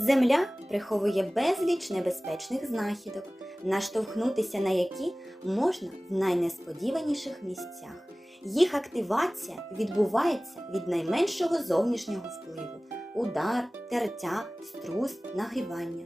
Земля приховує безліч небезпечних знахідок, наштовхнутися на які можна в найнесподіваніших місцях. Їх активація відбувається від найменшого зовнішнього впливу удар, тертя, струс, нагрівання.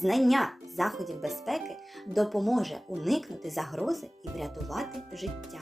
Знання заходів безпеки допоможе уникнути загрози і врятувати життя.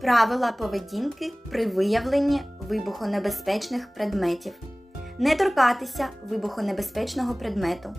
Правила поведінки при виявленні вибухонебезпечних предметів. Не торкатися вибухонебезпечного предмету.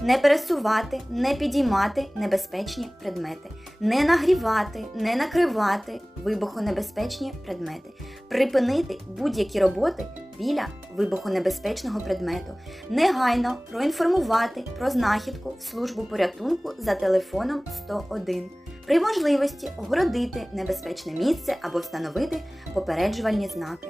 Не пересувати, не підіймати небезпечні предмети, не нагрівати, не накривати вибухонебезпечні предмети, припинити будь-які роботи біля вибухонебезпечного предмету, негайно проінформувати про знахідку в службу порятунку за телефоном 101, при можливості огородити небезпечне місце або встановити попереджувальні знаки,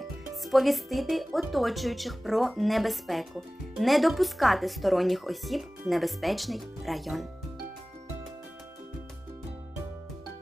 сповістити оточуючих про небезпеку, не допускати сторонніх осіб в небезпечний район.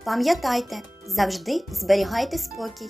Пам'ятайте, завжди зберігайте спокій.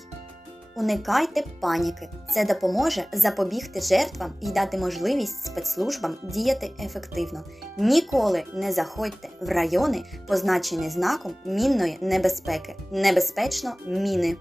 Уникайте паніки. Це допоможе запобігти жертвам і дати можливість спецслужбам діяти ефективно. Ніколи не заходьте в райони, позначені знаком мінної небезпеки. Небезпечно міни.